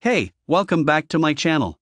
Hey, welcome back to my channel.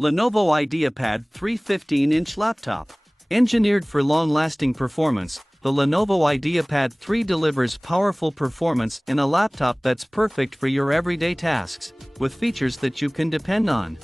Lenovo IdeaPad 3 15-inch laptop. Engineered for long-lasting performance, the Lenovo IdeaPad 3 delivers powerful performance in a laptop that's perfect for your everyday tasks, with features that you can depend on.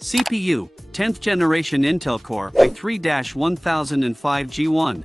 CPU, 10th generation Intel Core i3-1005 G1.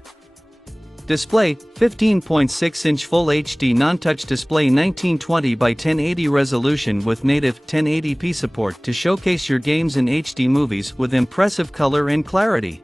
Display, 15.6-inch Full HD non-touch display 1920 by 1080 resolution with native 1080p support to showcase your games and HD movies with impressive color and clarity.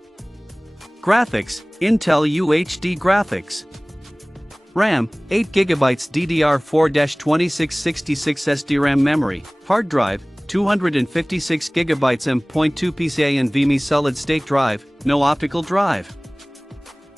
Graphics, Intel UHD graphics. RAM, 8GB DDR4-2666 SDRAM memory, hard drive, 256GB M.2 PCIe NVMe solid state drive, no optical drive.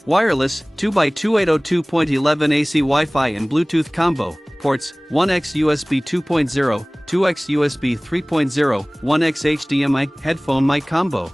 Wireless, 2x2802.11 AC Wi-Fi and Bluetooth combo, ports, 1x USB 2.0, 2x USB 3.0, 1x HDMI headphone mic combo.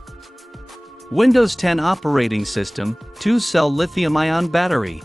Windows 10 operating system, 2-cell lithium-ion battery.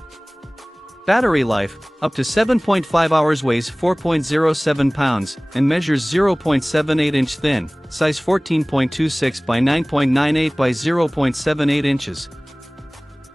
Battery life, up to 7.5 hours weighs 4.07 pounds, and measures 0.78 inch thin, size 14.26 by 9.98 by 0.78 inches.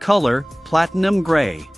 Color, Platinum Gray.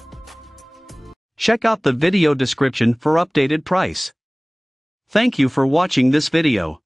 Check out the video description for updated price. Thank you for watching this video.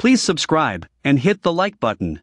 Please subscribe, and hit the like button.